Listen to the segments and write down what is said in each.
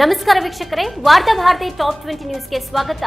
ನಮಸ್ಕಾರ ವೀಕ್ಷಕರೇ, ವಾರ್ತಾ ಭಾರತಿ ಟಾಪ್ ಟ್ವೆಂಟಿ ನ್ಯೂಸ್ಗೆ ಸ್ವಾಗತ.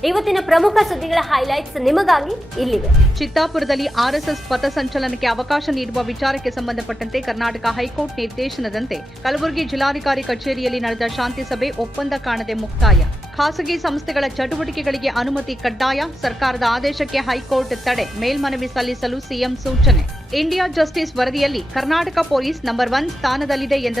ಇವತ್ತಿನ ಪ್ರಮುಖ ಸುದ್ದಿಗಳ ಹೈಲೈಟ್ಸ್ ನಿಮಗಾಗಿ ಇಲ್ಲಿವೆ. ಚಿತ್ತಾಪುರದಲ್ಲಿ ಆರ್ಎಸ್ಎಸ್ ಪಥಸಂಚಲನಕ್ಕೆ ಅವಕಾಶ ನೀಡುವ ವಿಚಾರಕ್ಕೆ ಸಂಬಂಧಪಟ್ಟಂತೆ ಕರ್ನಾಟಕ ಹೈಕೋರ್ಟ್ ನಿರ್ದೇಶನದಂತೆ ಕಲಬುರಗಿ ಜಿಲ್ಲಾಧಿಕಾರಿ ಕಚೇರಿಯಲ್ಲಿ ನಡೆದ ಶಾಂತಿ ಸಭೆ ಒಪ್ಪಂದ ಕಾಣದೆ ಮುಕ್ತಾಯ. ಖಾಸಗಿ ಸಂಸ್ಥೆಗಳ ಚಟುವಟಿಕೆಗಳಿಗೆ ಅನುಮತಿ ಕಡ್ಡಾಯ. ಸರ್ಕಾರದ ಆದೇಶಕ್ಕೆ ಹೈಕೋರ್ಟ್ ತಡೆ. ಮೇಲ್ಮನವಿ ಸಲ್ಲಿಸಲು ಸಿಎಂ ಸೂಚನೆ. ಇಂಡಿಯಾ ಜಸ್ಟಿಸ್ ವರದಿಯಲ್ಲಿ ಕರ್ನಾಟಕ ಪೊಲೀಸ್ ನಂಬರ್ ಒನ್ ಸ್ಥಾನದಲ್ಲಿದೆ ಎಂದ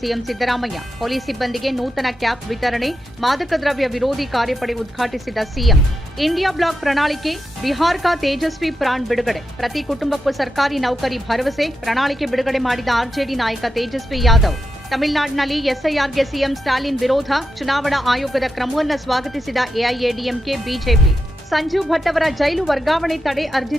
ಸಿಎಂ ಸಿದ್ದರಾಮಯ್ಯ. ಪೊಲೀಸ್ ಸಿಬ್ಬಂದಿಗೆ ನೂತನ ಕ್ಯಾಪ್ ವಿತರಣೆ, ಮಾದಕ ದ್ರವ್ಯ ವಿರೋಧಿ ಕಾರ್ಯಪಡೆ ಉದ್ಘಾಟಿಸಿದ ಸಿಎಂ. ಇಂಡಿಯಾ ಬ್ಲಾಕ್ ಪ್ರಣಾಳಿಕೆ, ಬಿಹಾರ್ ಕಾ ತೇಜಸ್ವಿ ಪ್ರಾಣ್ ಬಿಡುಗಡೆ. ಪ್ರತಿ ಕುಟುಂಬಕ್ಕೂ ಸರ್ಕಾರಿ ನೌಕರಿ ಭರವಸೆ, ಪ್ರಣಾಳಿಕೆ ಬಿಡುಗಡೆ ಮಾಡಿದ ಆರ್ಜೆಡಿ ನಾಯಕ ತೇಜಸ್ವಿ ಯಾದವ್. ತಮಿಳುನಾಡಿನಲ್ಲಿ ಎಸ್ಐಆರ್ಗೆ ಸಿಎಂ ಸ್ಟಾಲಿನ್ ವಿರೋಧ. ಚುನಾವಣಾ ಆಯೋಗದ ಕ್ರಮವನ್ನು ಸ್ವಾಗತಿಸಿದ ಎಐಎಡಿಎಂಕೆ ಬಿಜೆಪಿ. ಸಂಜೀವ್ ಭಟ್ ಅವರ ಜೈಲು ವರ್ಗಾವಣೆ ತಡೆ ಅರ್ಜಿ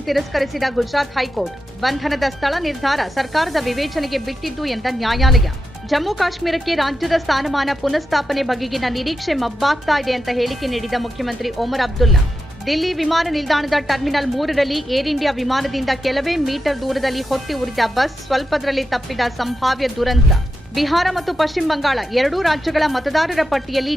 ತಿರಸ್ಕರಿಸಿದ ಗುಜರಾತ್ ಹೈಕೋರ್ಟ್. ಬಂಧನದ ಸ್ಥಳ ನಿರ್ಧಾರ ಸರ್ಕಾರದ ವಿವೇಚನೆಗೆ ಬಿಟ್ಟಿದ್ದು ಎಂದ ನ್ಯಾಯಾಲಯ. ಜಮ್ಮು ಕಾಶ್ಮೀರಕ್ಕೆ ರಾಜ್ಯದ ಸ್ಥಾನಮಾನ ಪುನಃಸ್ಥಾಪನೆ ಬಗೆಗಿನ ನಿರೀಕ್ಷೆ ಮಬ್ಬಾಗ್ತಾ ಇದೆ ಅಂತ ಹೇಳಿಕೆ ನೀಡಿದ ಮುಖ್ಯಮಂತ್ರಿ ಒಮರ್ ಅಬ್ದುಲ್ಲಾ. ದಿಲ್ಲಿ ವಿಮಾನ ನಿಲ್ದಾಣದ ಟರ್ಮಿನಲ್ ಮೂರರಲ್ಲಿ ಏರ್ ಇಂಡಿಯಾ ವಿಮಾನದಿಂದ ಕೆಲವೇ ಮೀಟರ್ ದೂರದಲ್ಲಿ ಹೊತ್ತಿ ಉರಿದ ಬಸ್ ಸ್ವಲ್ಪದರಲ್ಲಿ ತಪ್ಪಿದ ಸಂಭಾವ್ಯ ದುರಂತ. ಬಿಹಾರ ಮತ್ತು ಪಶ್ಚಿಮ ಬಂಗಾಳ ಎರಡೂ ರಾಜ್ಯಗಳ ಮತದಾರರ ಪಟ್ಟಿಯಲ್ಲಿ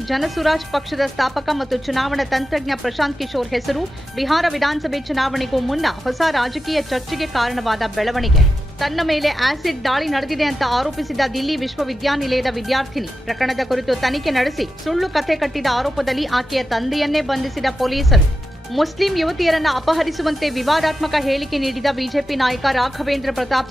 ಜನಸುರಾಜ್ ಪಕ್ಷದ ಸ್ಥಾಪಕ ಮತ್ತು ಚುನಾವಣಾ ತಂತ್ರಜ್ಞ ಪ್ರಶಾಂತ್ ಕಿಶೋರ್ ಹೆಸರು. ಬಿಹಾರ ವಿಧಾನಸಭೆ ಚುನಾವಣೆಗೂ ಮುನ್ನ ಹೊಸ ರಾಜಕೀಯ ಚರ್ಚೆಗೆ ಕಾರಣವಾದ ಬೆಳವಣಿಗೆ. ತನ್ನ ಮೇಲೆ ಆಸಿಡ್ ದಾಳಿ ನಡೆದಿದೆ ಅಂತ ಆರೋಪಿಸಿದ ದಿಲ್ಲಿ ವಿಶ್ವವಿದ್ಯಾನಿಲಯದ ವಿದ್ಯಾರ್ಥಿನಿ. ಪ್ರಕರಣದ ಕುರಿತು ತನಿಖೆ ನಡೆಸಿ ಸುಳ್ಳು ಕಥೆ ಕಟ್ಟಿದ ಆರೋಪದಲ್ಲಿ ಆಕೆಯ ತಂದೆಯನ್ನೇ ಬಂಧಿಸಿದ ಪೊಲೀಸರು. ಮುಸ್ಲಿಂ ಯುವತಿಯರನ್ನ ಅಪಹರಿಸುವಂತೆ ವಿವಾದಾತ್ಮಕ ಹೇಳಿಕೆ ನೀಡಿದ ಬಿಜೆಪಿ ನಾಯಕ ರಾಘವೇಂದ್ರ ಪ್ರತಾಪ್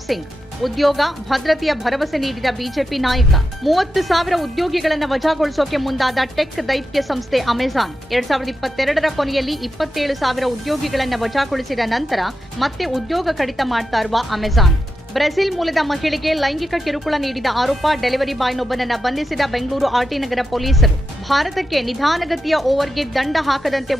ಸಿಂಗ್. ಉದ್ಯೋಗ, ಭದ್ರತೆಯ ಭರವಸೆ ನೀಡಿದ ಬಿಜೆಪಿ ನಾಯಕ. ಮೂವತ್ತು ಸಾವಿರ ಉದ್ಯೋಗಿಗಳನ್ನು ವಜಾಗೊಳಿಸೋಕೆ ಮುಂದಾದ ಟೆಕ್ ದೈತ್ಯ ಸಂಸ್ಥೆ ಅಮೆಜಾನ್. ಎರಡ್ ಸಾವಿರದ ಇಪ್ಪತ್ತೆರಡರ ಕೊನೆಯಲ್ಲಿ ಇಪ್ಪತ್ತೇಳು ಸಾವಿರ ಉದ್ಯೋಗಿಗಳನ್ನು ವಜಾಗೊಳಿಸಿದ ನಂತರ ಮತ್ತೆ ಉದ್ಯೋಗ ಕಡಿತ ಮಾಡ್ತಾ ಇರುವ ಅಮೆಜಾನ್. ಬ್ರೆಜಿಲ್ ಮೂಲದ ಮಹಿಳೆಗೆ ಲೈಂಗಿಕ ಕಿರುಕುಳ ನೀಡಿದ ಆರೋಪ ಡೆಲಿವರಿ ಬಾಯ್ನೊಬ್ಬನನ್ನು ಬಂಧಿಸಿದ ಬೆಂಗಳೂರು ಆರ್ಟಿ ನಗರ ಪೊಲೀಸರು. ಭಾರತಕ್ಕೆ ನಿಧಾನಗತಿಯ ಓವರ್ಗೆ ದಂಡ ಹಾಕದಂತೆ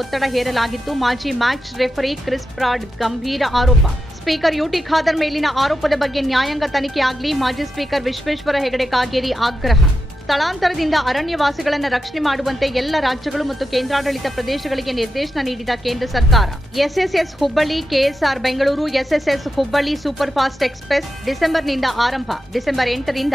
ಒತ್ತಡ ಹೇರಲಾಗಿತ್ತು, ಮಾಜಿ ಮ್ಯಾಚ್ ರೆಫರಿ ಕ್ರಿಸ್ ಪ್ರಾಡ್ ಗಂಭೀರ ಆರೋಪ. ಸ್ಪೀಕರ್ ಯುಟಿ ಖಾದರ್ ಮೇಲಿನ ಆರೋಪದ ಬಗ್ಗೆ ನ್ಯಾಯಾಂಗ ತನಿಖೆ ಆಗಲಿ, ಮಾಜಿ ಸ್ಪೀಕರ್ ವಿಶ್ವೇಶ್ವರ ಹೆಗಡೆ ಕಾಗೇರಿ ಆಗ್ರಹ. ಸ್ಥಳಾಂತರದಿಂದ ಅರಣ್ಯವಾಸಿಗಳನ್ನು ರಕ್ಷಣೆ ಮಾಡುವಂತೆ ಎಲ್ಲ ರಾಜ್ಯಗಳು ಮತ್ತು ಕೇಂದ್ರಾಡಳಿತ ಪ್ರದೇಶಗಳಿಗೆ ನಿರ್ದೇಶನ ನೀಡಿದ ಕೇಂದ್ರ ಸರ್ಕಾರ. SSS Hubballi, KSR Bengaluru, SSS Hubballi super fast express ಡಿಸೆಂಬರ್ನಿಂದ ಆರಂಭ. ಡಿಸೆಂಬರ್ ಎಂಟರಿಂದ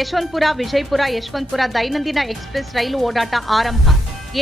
ಯಶವಂತಪುರ, ವಿಜಯಪುರ, ಯಶವಂತಪುರ ದೈನಂದಿನ ಎಕ್ಸ್ಪ್ರೆಸ್ ರೈಲು ಓಡಾಟ ಆರಂಭ.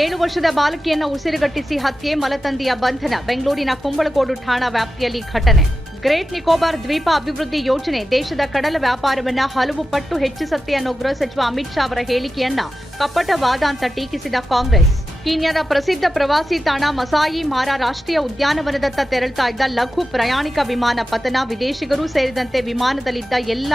ಏಳು ವರ್ಷದ ಬಾಲಕಿಯನ್ನು ಉಸಿರುಗಟ್ಟಿಸಿ ಹತ್ಯೆ, ಮಲತಂದಿಯ ಬಂಧನ, ಬೆಂಗಳೂರಿನ ಕುಂಬಳಕೋಡು ಠಾಣಾ ವ್ಯಾಪ್ತಿಯಲ್ಲಿ ಘಟನೆ. ಗ್ರೇಟ್ ನಿಕೋಬಾರ್ ದ್ವೀಪ ಅಭಿವೃದ್ಧಿ ಯೋಜನೆ ದೇಶದ ಕಡಲ ವ್ಯಾಪಾರವನ್ನ ಹಲವು ಪಟ್ಟು ಹೆಚ್ಚಿಸುತ್ತೆ ಅನ್ನೋ ಗೃಹ ಸಚಿವ ಅಮಿತ್ ಶಾ ಅವರ ಹೇಳಿಕೆಯನ್ನ ಕಪಟವಾದ ಅಂತ ಟೀಕಿಸಿದ ಕಾಂಗ್ರೆಸ್. ಕೀನ್ಯಾದ ಪ್ರಸಿದ್ಧ ಪ್ರವಾಸಿ ತಾಣ ಮಸಾಯಿ ಮಾರಾ ರಾಷ್ಟ್ರೀಯ ಉದ್ಯಾನವನದತ್ತ ತೆರಳ್ತಾ ಇದ್ದ ಲಘು ಪ್ರಯಾಣಿಕ ವಿಮಾನ ಪತನ ವಿದೇಶಿಗರೂ ಸೇರಿದಂತೆ ವಿಮಾನದಲ್ಲಿದ್ದ ಎಲ್ಲ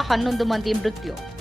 ಹನ್ನೊಂದು ಮಂದಿ ಮೃತ್ಯು.